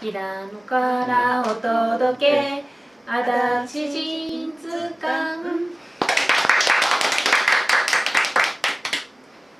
平野からお届け足立新図鑑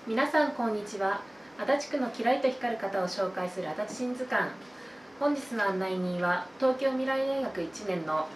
皆さんこんにちは。足立区のキラリと光る方を紹介する足立新図鑑本日の案内人は東京未来大学1年の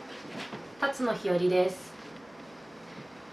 辰野日和です。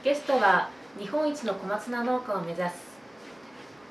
ゲストは日本一の小松菜農家を目指す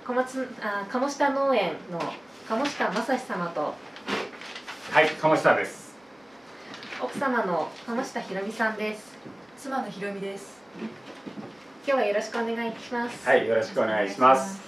小松あ鴨下農園の鴨下正史様とはい、鴨下です。奥様の鴨下ひろみさんです妻のひろみです。今日はよろしくお願いします、はい、よろしくお願いします。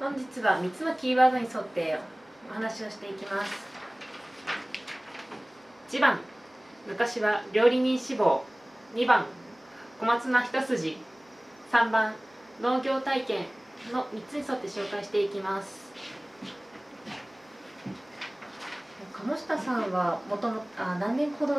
本日は3つのキーワードに沿ってお話をしていきます1番昔は料理人志望2番小松菜一筋3番農業体験の3つに沿って紹介していきます鴨下さんはもともあ何年ほど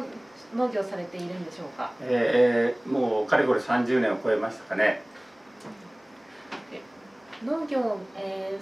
農業されているんでしょうか？えー、もうかれこれ30年を超えましたかね。農業、えー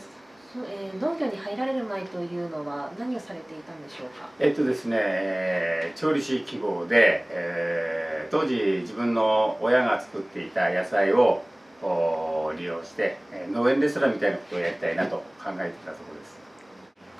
そえー農業に入られる前というのは何をされていたんでしょうか？えっとですね、えー調理師希望で、えー当時自分の親が作っていた野菜をお利用して、えー農園レストランみたいなことをやりたいなと考えてたところです。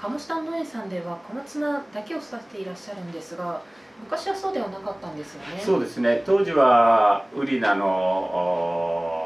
鴨下農園さんでは小松菜だけを育てていらっしゃるんですが昔はそうではなかったんですよね。そうですね。当時はウリナの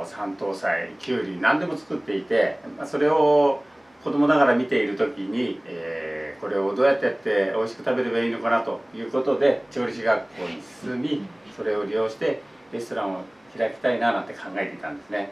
お三等菜きゅうり何でも作っていて、まあ、それを子供ながら見ている時に、えーこれをどうやってやって美味しく食べればいいのかなということで調理師学校に進みそれを利用してレストランを開きたいななんて考えていたんですね。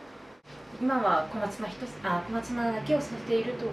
今は小松菜一つあ小松菜だけを育てていると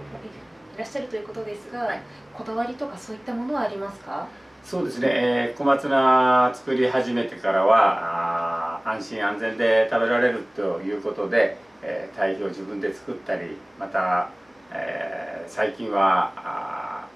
いらっしゃるということですが、はい。こだわりとかそういったものはありますか？そうですね、えー小松菜作り始めてからはあー安心安全で食べられるということで、えー堆肥を自分で作ったりまた、えー最近はあ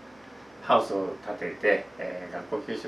ーハウスを建てて、えー学校給食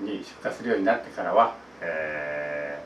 に出荷するようになってからは、え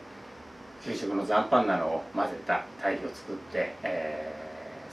ー給食の残飯なのを混ぜた堆肥を作って、え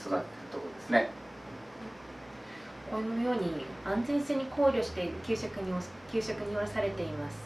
ー育ててるところですね。このように安全性に考慮して給食に給食におろされています。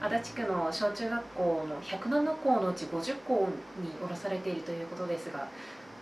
足立区の小中学校の107校のうち50校におろされているということですが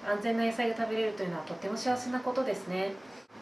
安全な野菜が食べれるというのはとても幸せなことですね。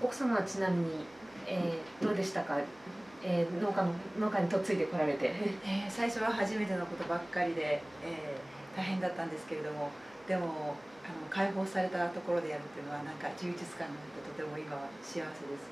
奥様はちなみに、えーどうでしたか、えー農家の農家に嫁いでこられて。えー最初は初めてのことばっかりで、えー大変だったんですけれども、でもあの解放されたところでやるっていうのはなんか充実感があってとても今は幸せです。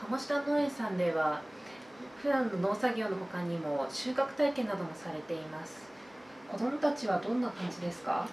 鴨下農園さんでは普段の農作業の他にも収穫体験などもされています。子どもたちはどんな感じですか？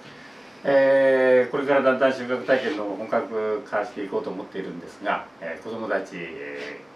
えーこれからだんだん収穫体験の本格化していこうと思っているんですが、えー子どもたち、えー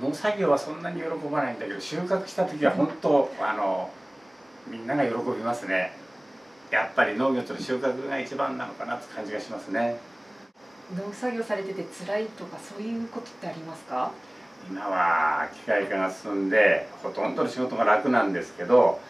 農作業はそんなに喜ばないんだけど収穫した時は本当あのみんなが喜びますねやっぱり農業との収穫が一番なのかなって感じがしますね。農作業されてて辛いとかそういうことってありますか？今は機械化が進んでほとんどの仕事が楽なんですけど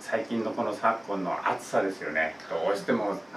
最近のこの昨今の暑さですよね。どうしても、え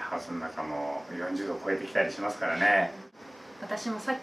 ーハウスの中も40度超えてきたりしますからね。私もさっき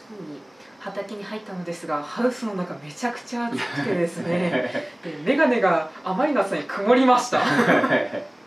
畑に入ったのですがハウスの中めちゃくちゃ暑くてですね。で眼鏡があまりの暑さに曇りました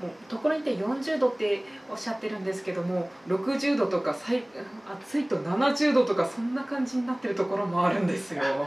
もうところにて40度っておっしゃってるんですけども60度とか最暑いと70度とかそんな感じになってるところもあるんですよ。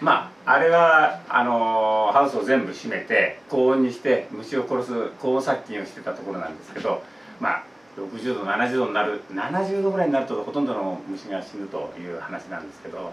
まああれはあのハウスを全部閉めて高温にして虫を殺す高温殺菌をしてたところなんですけどまあ60度70度になる70度ぐらいになるとほとんどの虫が死ぬという話なんですけど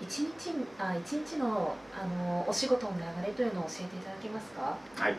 一日あ一日のあのお仕事の流れというのを教えていただけますか？はい、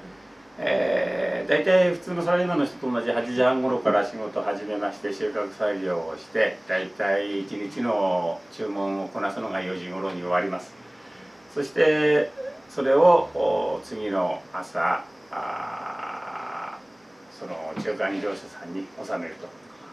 えー、大体普通のサラリーマンの人と同じ8時半頃から仕事始めまして収穫作業をして大体1日の注文をこなすのが4時頃に終わります。そしてそれをお次の朝あその中間業者さんに納めると。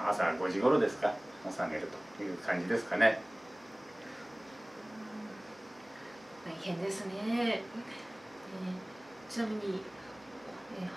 朝5時頃ですか？納めるという感じですかね。大変ですね。えーちなみに、えーは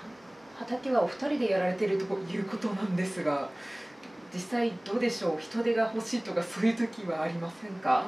畑はお二人でやられているということなんですが、実際どうでしょう？人手が欲しいとかそういう時はありませんか、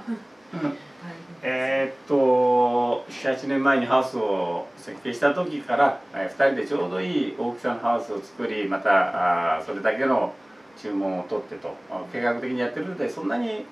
えーっと78年前にハウスを設計した時から、え2人でちょうどいい大きさのハウスを作りまたあーそれだけの注文を取ってとあ計画的にやってるのでそんなに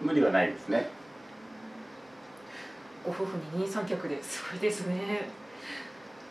無理はないですね。ご夫婦に二三脚ですごいですね。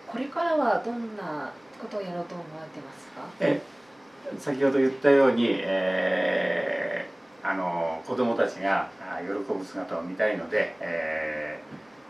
これからはどんなことをやろうと思われてますか？え先ほど言ったように、えーあの子どもたちが喜ぶ姿を見たいので、え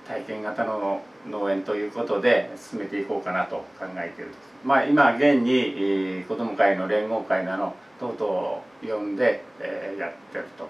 ー体験型の農園ということで進めていこうかなと考えているまあ今現に、えー子ども会の連合会など等々を呼んで、えーやってると。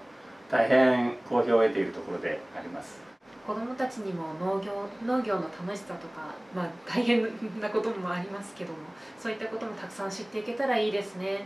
大変好評を得ているところであります。子どもたちにも農業農業の楽しさとか、まあ、大変なこともありますけどもそういったこともたくさん知っていけたらいいですね。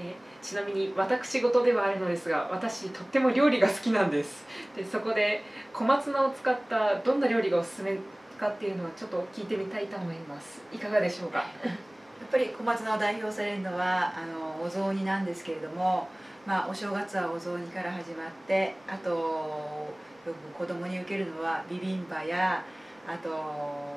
えちなみに私事ではあるのですが私とっても料理が好きなんです。でそこで小松菜を使ったどんな料理がおすすめかっていうのをちょっと聞いてみたいと思います。いかがでしょうか？やっぱり小松菜を代表されるのはあのお雑煮なんですけれども、まあ、お正月はお雑煮から始まってあとよく子供に受けるのはビビンバやあと、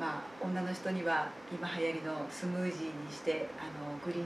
まあ、女の人には今流行りのスムージーにしてあのグリーン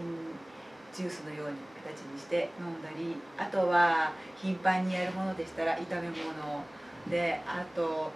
ジュースのように形にして飲んだりあとは頻繁にやるものでしたら炒め物であと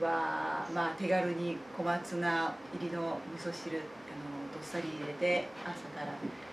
は、まあ、手軽に小松菜入りの味噌汁あのどっさり入れて朝から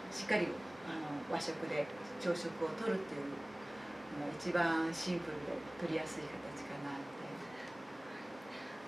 しっかりあの和食で朝食をとるっていうのが一番シンプルで取りやすい形かな。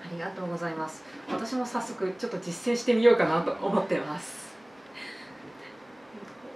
ありがとうございます。私も早速ちょっと実践してみようかなと思ってます。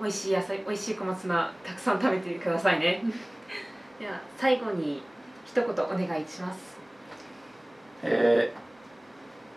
美味しい野菜美味しい小松菜たくさん食べてくださいね。では最後に一言お願いします。え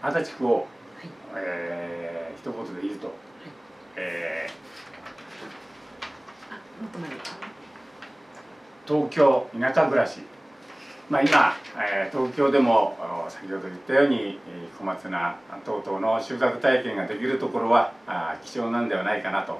ー、足立区を、はい。えー一言で言うと、えあもっと何かー東京田舎暮らし、まあ、今、えー東京でも先ほど言ったように小松菜等々の収穫体験ができるところは貴重なんではないかなと、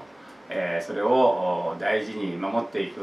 えーそれを大事に守っていく。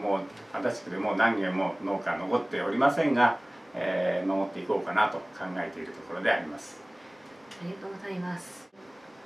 もう足立区でも何軒も農家残っておりませんが、えー守っていこうかなと考えているところであります。ありがとうございます。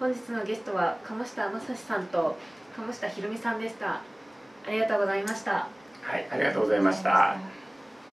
本日のゲストは鴨下正史さんと鴨下ひろみさんでした。ありがとうございました。はい、ありがとうございました。